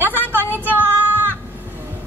皆さんこんにちは。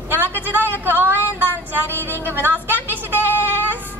山口大学応援団チアリーディング部のスキャンピッシュです。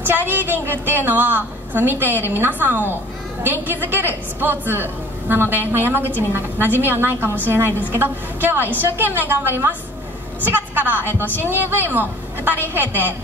チアリーディングっていうのはその見ている皆さんを元気づけるスポーツなので、まあ、山口にな馴染みはないかもしれないですけど今日は一生懸命頑張ります。4月から、えっと、新入部員も2人増えて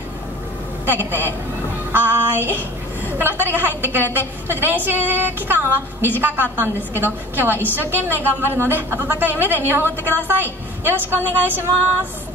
手挙げてはーい。この2人が入ってくれてそして練習期間は短かったんですけど今日は一生懸命頑張るので温かい目で見守ってください。よろしくお願いします。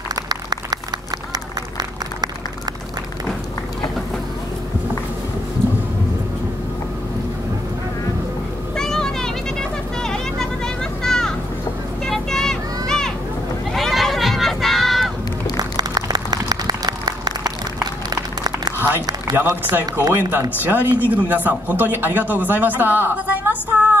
はい。山口大学応援団チアリーディングの皆さん本当にありがとうございました。ありがとうございました。